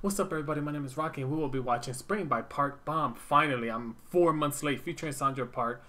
What's up, everybody? My name is Rocky, and we will be watching Spring by Park Bom. Finally, I'm four months late, featuring Sandra Park,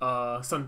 uh, Sa-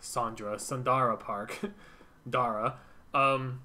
Sandra, Sandara Park, Dara. Um,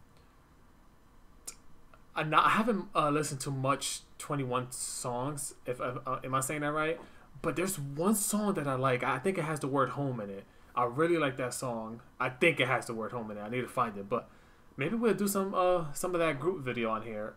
I, not, I haven't uh, listened to much 2NE1 songs. If uh, uh, am I saying that right? But there's one song that I like. I think it has the word home in it. I really like that song. I think it has the word home in it. I need to find it, but maybe we'll do some uh some of that group video on here.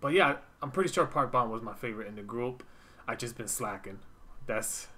But yeah, I'm pretty sure Park Bom was my favorite in the group. I just been slacking. That's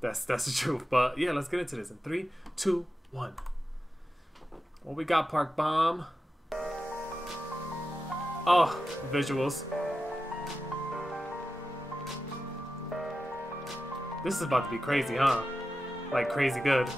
that's that's the truth. But yeah, let's get into this in three, two, one. What we got, Park Bom? Oh, visuals. This is about to be crazy, huh? Like crazy good.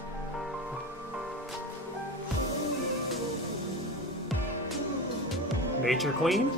Nature Queen?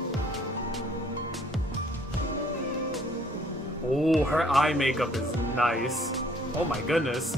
Oh, her eye makeup is nice. Oh my goodness.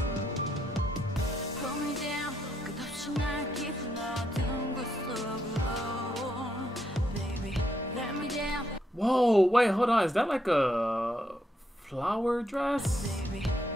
Whoa, wait, hold on. Is that like a flower dress?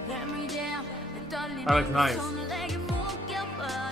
That looks nice.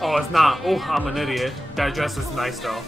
Oh, it's not. Oh, I'm an idiot. That dress is nice though.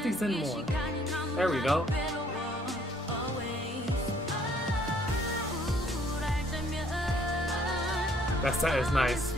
Put these in more. There we go. That set is nice.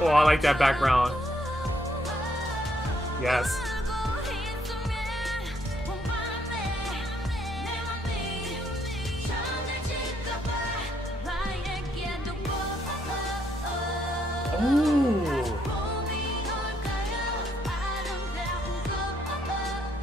Oh, I like that background. Yes.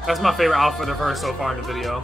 That's my favorite outfit of hers so far in the video.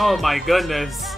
Oh my goodness.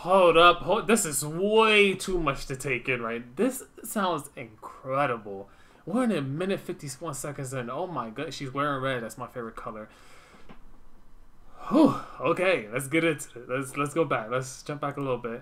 Hold up, hold, this is way too much to take in, right? This sounds incredible. We're in a minute 51 seconds in. Oh my god, she's wearing red. That's my favorite color. Whew, okay, let's get it. Let's let's go back. Let's jump back a little bit.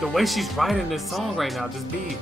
The way she's writing this song right now, just be.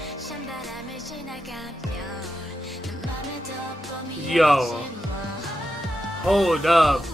Yo. Hold up.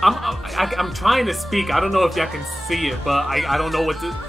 I'm, I, am trying to speak. I don't know if y'all can see it, but I, I don't know what to...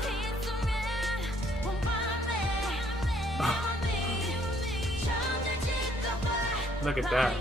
Look at that.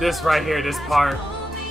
This right here, this part,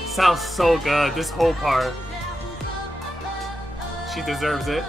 sounds so good. This whole part. She deserves it.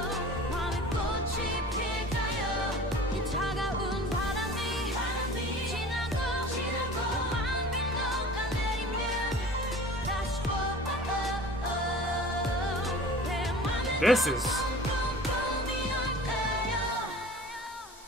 This is...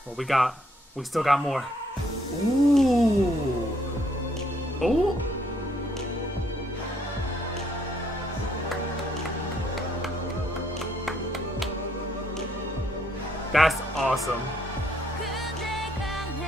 What we got? We still got more. Ooh. Ooh. That's awesome.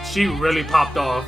She really popped off.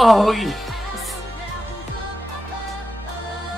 Oh, yes.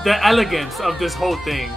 The elegance of this whole thing.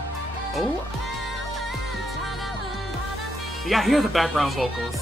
Oh. Yeah, hear the background vocals.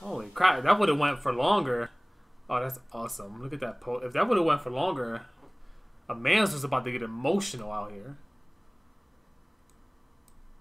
Holy crap, that would have went for longer. Oh, that's awesome. Look at that pose. If that would have went for longer, a man's was about to get emotional out here.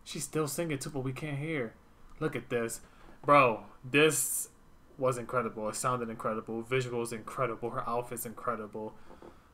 She's still singing too, but we can't hear. Look at this, bro. This was incredible. It sounded incredible. Visuals incredible. Her outfit's incredible.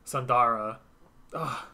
Sandara, ah,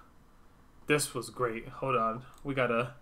this was great. Hold on, we gotta,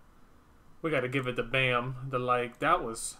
we gotta give it the bam, the like. That was.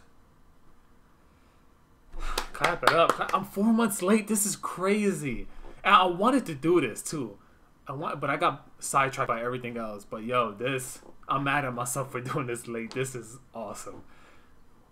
Clap it up. I'm four months late. This is crazy. And I wanted to do this too. I want, but I got sidetracked by everything else. But yo, this I'm mad at myself for doing this late. This is awesome.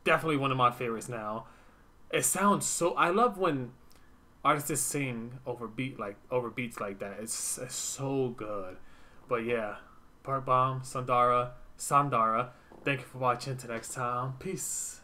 Definitely one of my favorites now. It sounds so. I love when artists sing over beat like over beats like that. It's, it's so good. But yeah, Park Bom, Sandara, Sandara. Thank you for watching. Till next time. Peace.